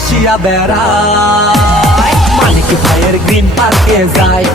ঘুরিয়া বেড়ায়। মালিক ভাইয়ের গ্রিন পার্কে যায়।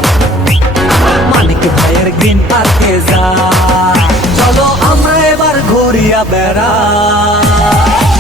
মালিক ভাইয়ের গ্রিন পার্কে যায়। চলো আমরা এবার ঘুরিয়া বেড়াই।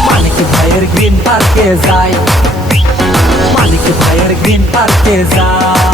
মালিক ভাইয়ের গ্রিন পার্কে যাই মালিক ভাইয়ের গ্রিন পার্কে যায়।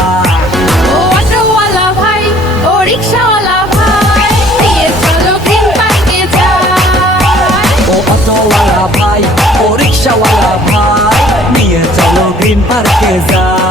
চলো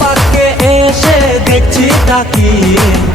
পার্কে এসে দেখছি তাকি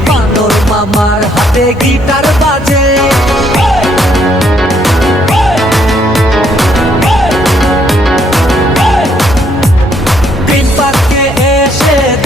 বানর মামার হাতে গিটার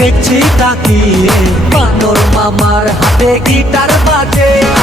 দেখছি তাকিয়ে। বানর মামার হাতে গিটার বাজে।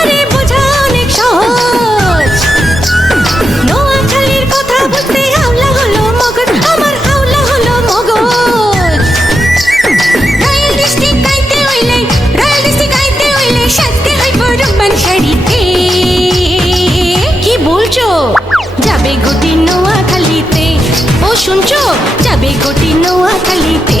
শুনছো? যাবে গটি নোয়াখালীতে।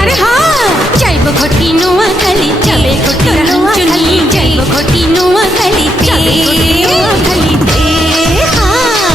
আরে হ্যাঁ যাইব ঘটি নোয়াখালী যাবে ঘটি নোয়াখালী যাইব ঘটি যাবে নোয়াখালীতে। হ্যাঁ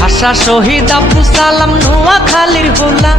ভাষা শহীদ আব্দুল সালাম নোয়াখালীর হোলা।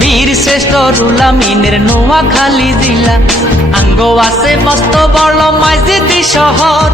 বীর শ্রেষ্ঠ রুলা মিনের নোয়াখালী জিলা। আঙ্গ আছে মস্ত বড় মাইজিদি শহর।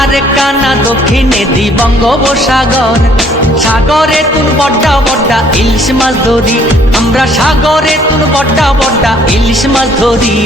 আরে কানা দক্ষিণে দি বঙ্গোপসাগর। সাগরে তুন বড্ডা বড্ডা ইলিশ মাছ ধরি। আমরা সাগরে তুন বড্ডা বড্ডা ইলিশ মাছ ধরি।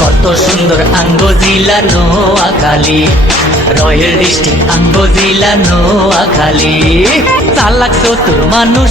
কত সুন্দর আঙ্গ জিলা নোয়াখালী। রয়্যাল ডিস্ট্রিক্ট আঙ্গ জিলা নোয়াখালী। চালাক চতুর মানুষ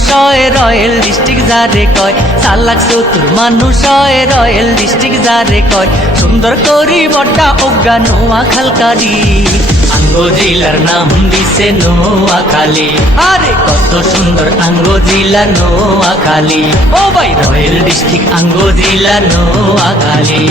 রয়্যাল ডিস্ট্রিক্ট যারে কয়। চালাক চতুর মানুষ রয়্যাল ডিস্ট্রিক্ট যারে কয়। সুন্দর করি বড্ডা অজ্ঞা নোয়াখালকারি। আঙ্গ জেলার নাম দিছে নোয়াখালী। আরে কত সুন্দর আঙ্গ জেলা নোয়াখালী। ও ভাই, রয়্যাল ডিস্ট্রিক্ট আঙ্গ জেলা নোয়াখালী।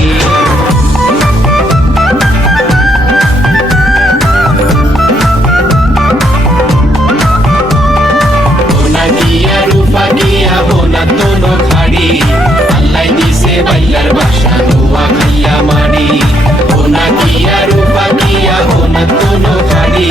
বাড়ি।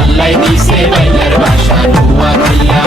আল্লাহ দিছে বাইলার বাসা ধোয়া খাইয়া